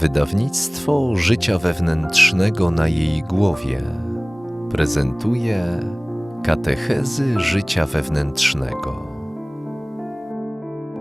Wydawnictwo Życia Wewnętrznego na jej głowie prezentuje Katechezy Życia Wewnętrznego.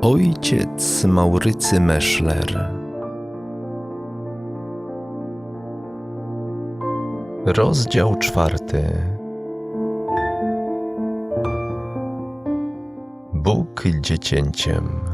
Ojciec Maurycy Meschler. Rozdział czwarty. Bóg dziecięciem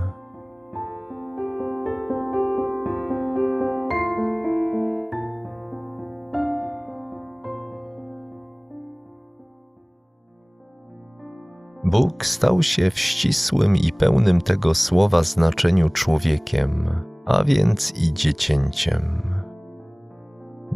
Stał się w ścisłym i pełnym tego słowa znaczeniu człowiekiem, a więc i dziecięciem.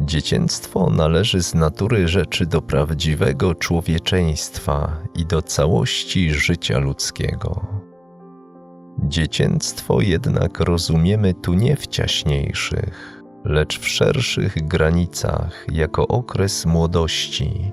Dziecięctwo należy z natury rzeczy do prawdziwego człowieczeństwa i do całości życia ludzkiego. Dziecięctwo jednak rozumiemy tu nie w ciaśniejszych, lecz w szerszych granicach jako okres młodości,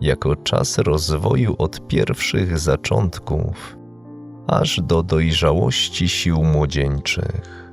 jako czas rozwoju od pierwszych zaczątków aż do dojrzałości sił młodzieńczych.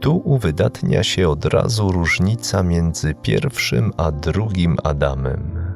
Tu uwydatnia się od razu różnica między pierwszym a drugim Adamem.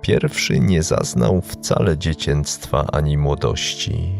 Pierwszy nie zaznał wcale dziecięctwa ani młodości.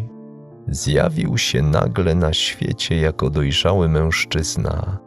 Zjawił się nagle na świecie jako dojrzały mężczyzna,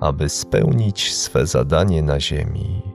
aby spełnić swe zadanie na ziemi.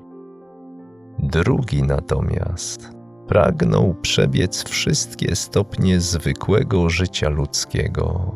Drugi natomiast pragnął przebiec wszystkie stopnie zwykłego życia ludzkiego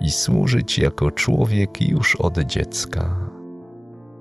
i służyć jako człowiek już od dziecka.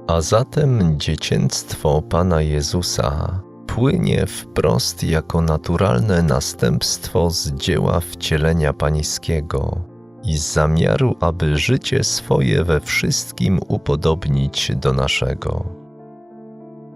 A zatem dziecięctwo Pana Jezusa płynie wprost jako naturalne następstwo z dzieła wcielenia pańskiego i z zamiaru, aby życie swoje we wszystkim upodobnić do naszego.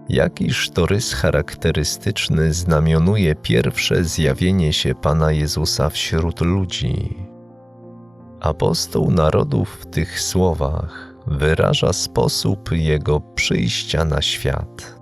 Jakiż to rys charakterystyczny znamionuje pierwsze zjawienie się Pana Jezusa wśród ludzi? Apostoł narodów w tych słowach wyraża sposób Jego przyjścia na świat.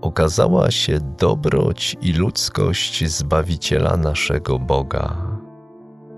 Okazała się dobroć i ludzkość Zbawiciela naszego Boga,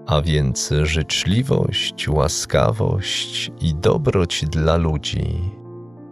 a więc życzliwość, łaskawość i dobroć dla ludzi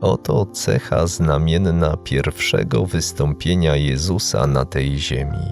Oto cecha znamienna pierwszego wystąpienia Jezusa na tej ziemi.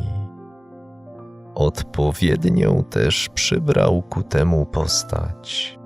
Odpowiednią też przybrał ku temu postać.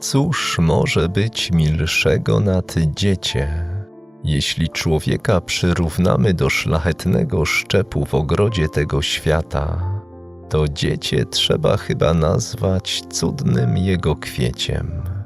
Cóż może być milszego nad dziecię, jeśli człowieka przyrównamy do szlachetnego szczepu w ogrodzie tego świata, to dziecię trzeba chyba nazwać cudnym jego kwieciem.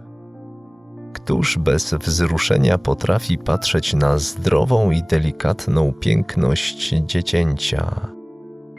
Któż bez wzruszenia potrafi patrzeć na zdrową i delikatną piękność dziecięcia,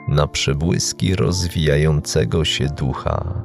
na przebłyski rozwijającego się ducha,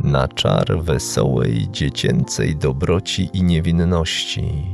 na czar wesołej dziecięcej dobroci i niewinności?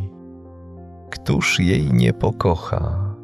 Któż jej nie pokocha?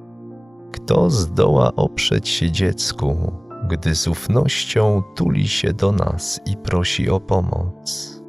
Kto zdoła oprzeć się dziecku, gdy z ufnością tuli się do nas i prosi o pomoc?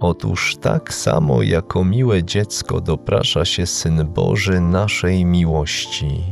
Otóż tak samo jako miłe dziecko doprasza się Syn Boży naszej miłości,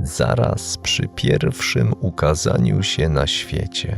zaraz przy pierwszym ukazaniu się na świecie.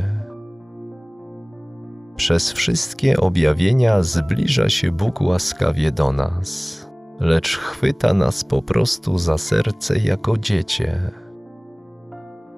Przez wszystkie objawienia zbliża się Bóg łaskawie do nas, lecz chwyta nas po prostu za serce jako dziecię.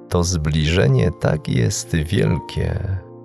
To zbliżenie tak jest wielkie,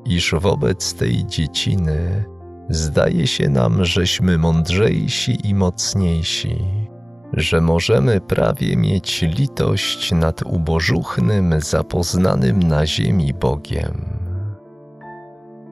iż wobec tej dzieciny Zdaje się nam, żeśmy mądrzejsi i mocniejsi, że możemy prawie mieć litość nad ubożuchnym, zapoznanym na ziemi Bogiem.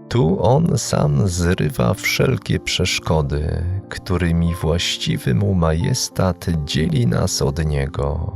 Tu On sam zrywa wszelkie przeszkody, którymi właściwy Mu majestat dzieli nas od Niego.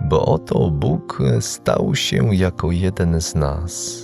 Bo oto Bóg stał się jako jeden z nas.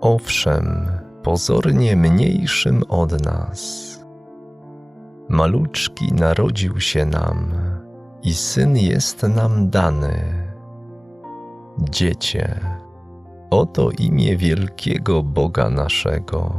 Owszem, pozornie mniejszym od nas. Maluczki narodził się nam i syn jest nam dany. Dziecię, oto imię wielkiego Boga naszego.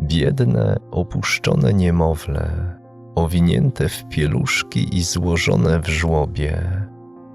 Biedne, opuszczone niemowlę, owinięte w pieluszki i złożone w żłobie,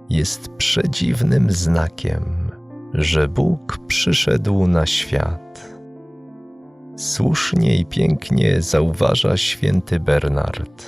jest przedziwnym znakiem, że Bóg przyszedł na świat. Słusznie i pięknie zauważa święty Bernard.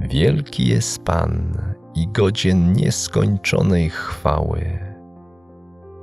Wielki jest Pan i godzien nieskończonej chwały.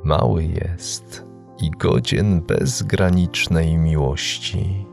Mały jest i godzien bezgranicznej miłości.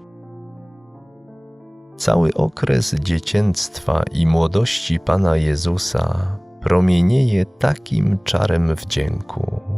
Cały okres dziecięctwa i młodości Pana Jezusa promienieje takim czarem wdzięku.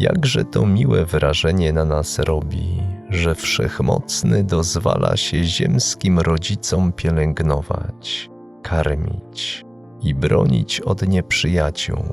Jakże to miłe wrażenie na nas robi, że Wszechmocny dozwala się ziemskim rodzicom pielęgnować, karmić i bronić od nieprzyjaciół.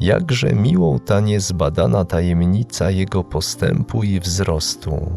Jakże miłą ta niezbadana tajemnica Jego postępu i wzrostu,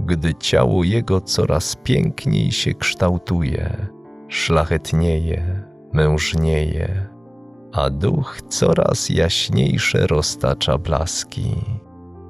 gdy ciało Jego coraz piękniej się kształtuje, szlachetnieje, mężnieje, a duch coraz jaśniejsze roztacza blaski,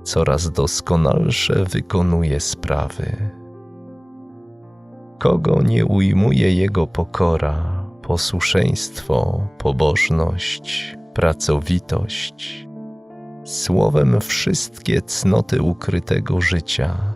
coraz doskonalsze wykonuje sprawy. Kogo nie ujmuje Jego pokora, posłuszeństwo, pobożność, pracowitość, słowem wszystkie cnoty ukrytego życia,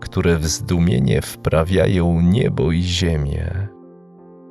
które w zdumienie wprawiają niebo i ziemię,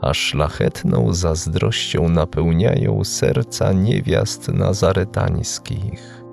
a szlachetną zazdrością napełniają serca niewiast nazaretańskich.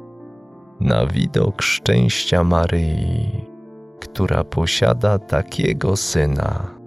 Na widok szczęścia Maryi, która posiada takiego syna.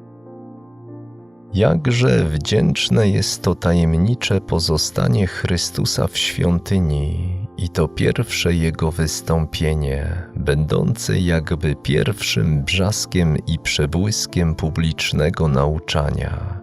Jakże wdzięczne jest to tajemnicze pozostanie Chrystusa w świątyni i to pierwsze Jego wystąpienie, będące jakby pierwszym brzaskiem i przebłyskiem publicznego nauczania,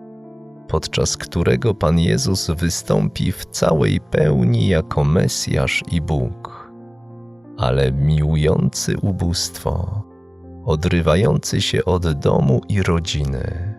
podczas którego Pan Jezus wystąpi w całej pełni jako Mesjasz i Bóg, ale miłujący ubóstwo, odrywający się od domu i rodziny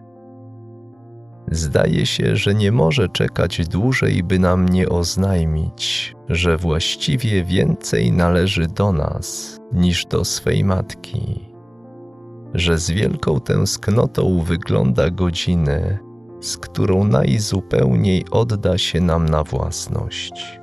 Zdaje się, że nie może czekać dłużej, by nam nie oznajmić, że właściwie więcej należy do nas niż do swej matki, że z wielką tęsknotą wygląda godziny, z którą najzupełniej odda się nam na własność.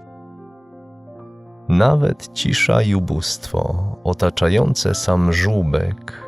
Nawet cisza i ubóstwo otaczające sam żółbek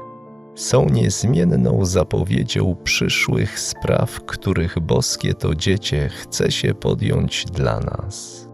są niezmienną zapowiedzią przyszłych spraw, których boskie to dziecię chce się podjąć dla nas.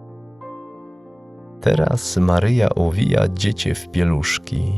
Teraz Maryja owija dziecię w pieluszki,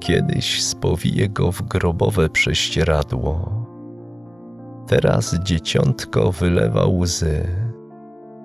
kiedyś spowije go w grobowe prześcieradło. Teraz dzieciątko wylewa łzy,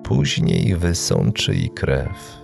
później wysączy i krew.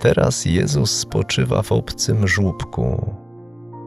Teraz Jezus spoczywa w obcym żłóbku,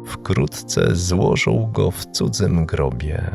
wkrótce złożą go w cudzym grobie.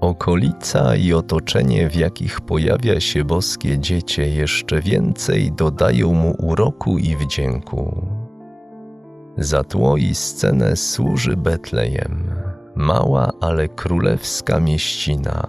Okolica i otoczenie, w jakich pojawia się boskie dziecię, jeszcze więcej dodają mu uroku i wdzięku. Za tło i scenę służy Betlejem, mała, ale królewska mieścina,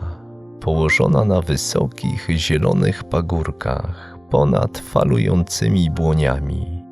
położona na wysokich, zielonych pagórkach ponad falującymi błoniami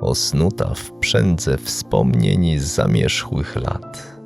osnuta w przędze wspomnień zamierzchłych lat.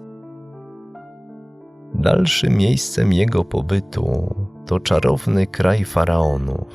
Dalszym miejscem jego pobytu to czarowny kraj faraonów,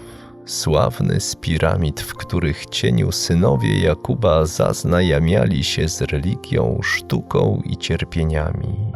sławny z piramid, w których cieniu synowie Jakuba zaznajamiali się z religią, sztuką i cierpieniami.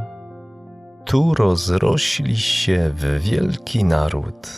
Tu rozrośli się w wielki naród.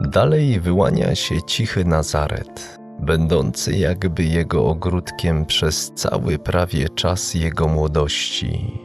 Dalej wyłania się cichy Nazaret, będący jakby jego ogródkiem przez cały prawie czas jego młodości.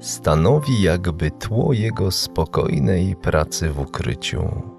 Stanowi jakby tło jego spokojnej pracy w ukryciu.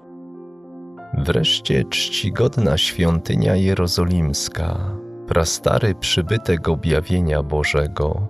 Wreszcie czcigodna świątynia jerozolimska, prastary przybytek objawienia Bożego,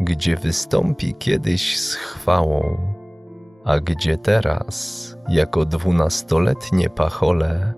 gdzie wystąpi kiedyś z chwałą, a gdzie teraz, jako dwunastoletnie pachole,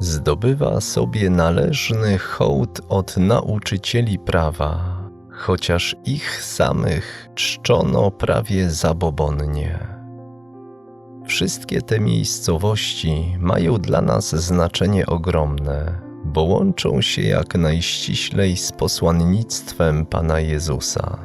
zdobywa sobie należny hołd od nauczycieli prawa, chociaż ich samych czczono prawie zabobonnie. Wszystkie te miejscowości mają dla nas znaczenie ogromne, bo łączą się jak najściślej z posłannictwem Pana Jezusa.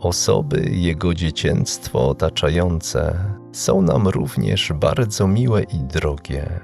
Osoby Jego dziecięctwo otaczające są nam również bardzo miłe i drogie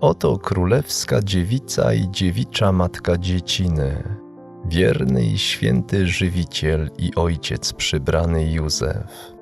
Oto królewska dziewica i dziewicza matka dzieciny, wierny i święty żywiciel i ojciec przybrany Józef.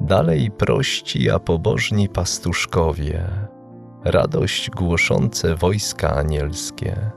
Dalej prości, a pobożni pastuszkowie, radość głoszące wojska anielskie,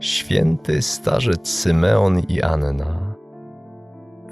święty starzec Symeon i Anna,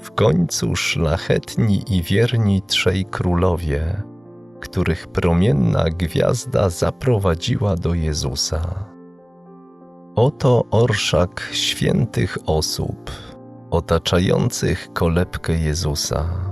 w końcu szlachetni i wierni trzej królowie, których promienna gwiazda zaprowadziła do Jezusa. Oto orszak świętych osób, otaczających kolebkę Jezusa.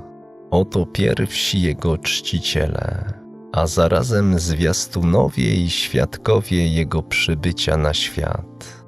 Oto pierwsi Jego czciciele, a zarazem zwiastunowie i świadkowie Jego przybycia na świat,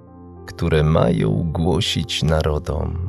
które mają głosić narodom,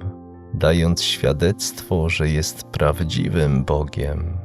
dając świadectwo, że jest prawdziwym Bogiem.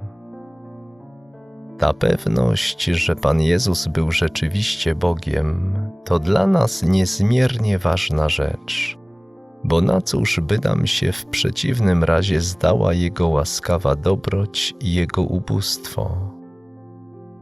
Ta pewność, że Pan Jezus był rzeczywiście Bogiem, to dla nas niezmiernie ważna rzecz, bo na cóż by nam się w przeciwnym razie zdała Jego łaskawa dobroć i Jego ubóstwo?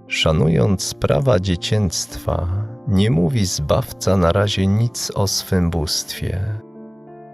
Szanując prawa dziecięctwa, nie mówi Zbawca na razie nic o swym bóstwie.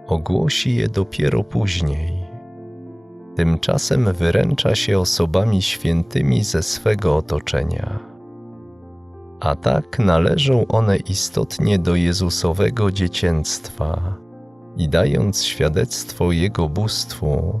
Ogłosi je dopiero później tymczasem wyręcza się osobami świętymi ze swego otoczenia. A tak należą one istotnie do Jezusowego dziecięctwa i dając świadectwo Jego bóstwu,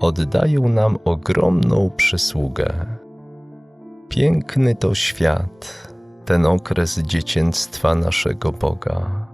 oddają nam ogromną przysługę. Piękny to świat, ten okres dziecięctwa naszego Boga.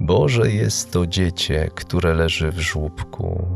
Boże jest to dziecię, które leży w żłóbku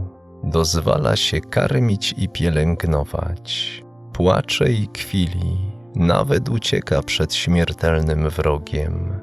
dozwala się karmić i pielęgnować. Płacze i kwili, nawet ucieka przed śmiertelnym wrogiem,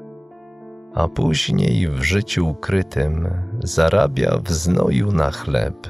a później w życiu ukrytym zarabia w znoju na chleb.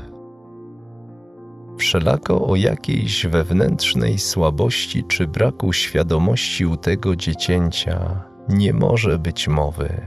Wszelako o jakiejś wewnętrznej słabości czy braku świadomości u tego dziecięcia nie może być mowy.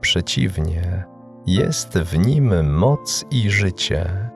Przeciwnie, jest w nim moc i życie,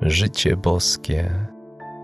życie boskie,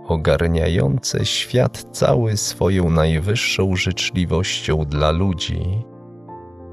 ogarniające świat cały swoją najwyższą życzliwością dla ludzi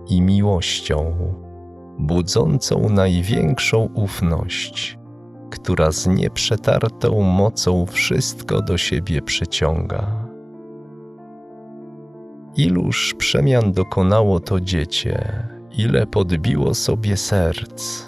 i miłością, budzącą największą ufność, która z nieprzetartą mocą wszystko do siebie przyciąga. Iluż przemian dokonało to dziecię, ile podbiło sobie serc.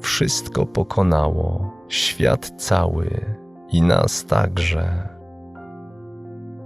Wszystko pokonało, świat cały i nas także.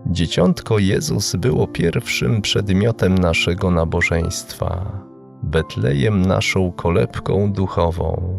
Dzieciątko Jezus było pierwszym przedmiotem naszego nabożeństwa, Betlejem naszą kolebką duchową.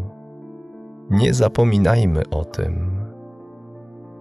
Nie zapominajmy o tym.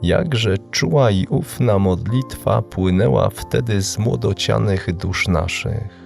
Jakże czuła i ufna modlitwa płynęła wtedy z młodocianych dusz naszych.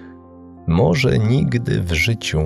Może nigdy w życiu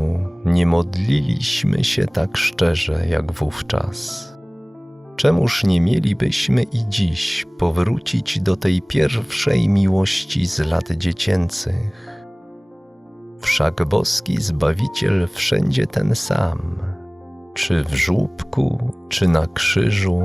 nie modliliśmy się tak szczerze jak wówczas. Czemuż nie mielibyśmy i dziś powrócić do tej pierwszej miłości z lat dziecięcych? Wszak boski Zbawiciel wszędzie ten sam, czy w żłóbku, czy na krzyżu,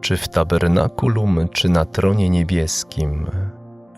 czy w tabernakulum, czy na tronie niebieskim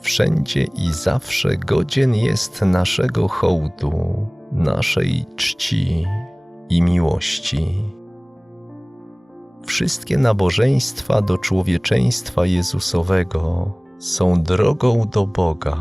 wszędzie i zawsze godzien jest naszego hołdu, naszej czci i miłości. Wszystkie nabożeństwa do człowieczeństwa Jezusowego są drogą do Boga.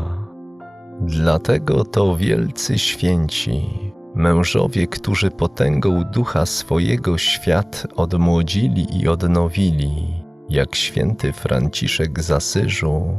Dlatego to wielcy święci, mężowie, którzy potęgą ducha swojego świat odmłodzili i odnowili, jak święty Franciszek z Asyżu,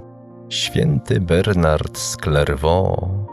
święty Bernard z Clairvaux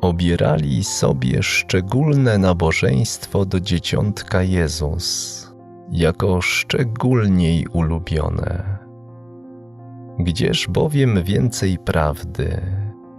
obierali sobie szczególne nabożeństwo do dzieciątka Jezus, jako szczególniej ulubione. Gdzież bowiem więcej prawdy,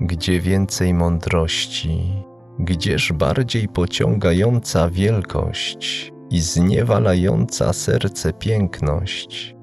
gdzie więcej mądrości, gdzież bardziej pociągająca wielkość i zniewalająca serce piękność,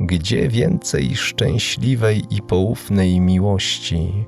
gdzie więcej szczęśliwej i poufnej miłości,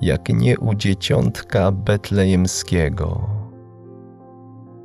jak nie u dzieciątka betlejemskiego.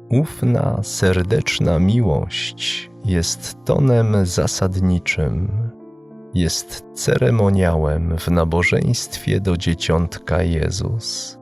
Ufna, serdeczna miłość jest tonem zasadniczym, jest ceremoniałem w nabożeństwie do dzieciątka Jezus.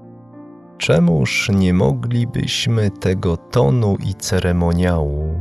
Czemuż nie moglibyśmy tego tonu i ceremoniału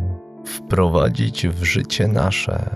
wprowadzić w życie nasze?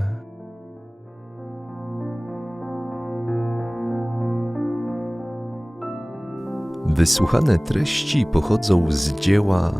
Wysłuchane treści pochodzą z dzieła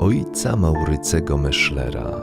ojca Maurycego Meschlera.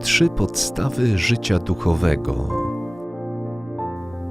Trzy podstawy życia duchowego.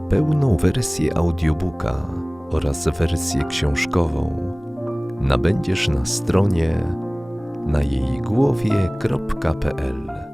Pełną wersję audiobooka oraz wersję książkową nabędziesz na stronie na jej głowie.pl.